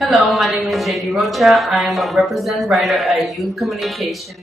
Hello, my name is Jeidy Rocha. I am a representative writer at Youth Communication.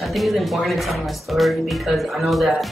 I think it's important to tell my story because I know that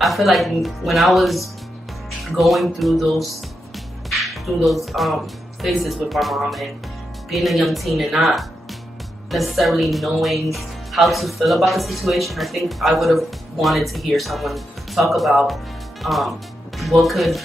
I feel like when I was going through those through those um, phases with my mom and being a young teen and not necessarily knowing how to feel about the situation, I think I would have wanted to hear someone talk about um, what could,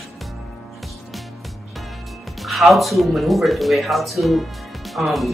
how to maneuver through it, how to, um,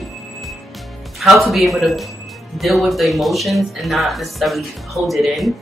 how to be able to deal with the emotions and not necessarily hold it in.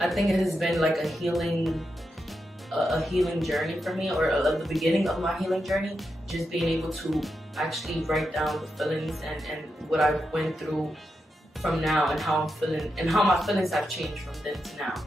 I think it has been like a healing, a, healing journey for me, or a, the beginning of my healing journey. Just being able to actually write down the feelings and, and what I went through from now and how I'm feeling and how my feelings have changed from then to now.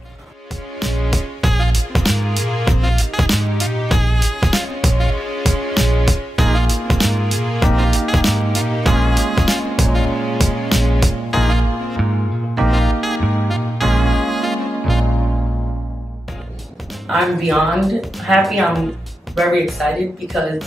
I'm beyond happy. I'm very excited because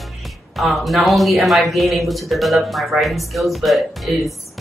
um, not only am I being able to develop my writing skills, but is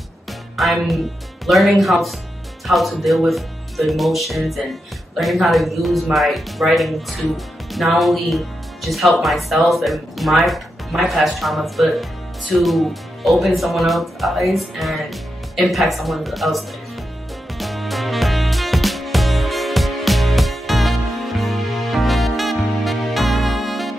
I'm learning how to, how to deal with the emotions and learning how to use my writing to not only just help myself and my my past traumas, but to open someone else's eyes and impact someone else's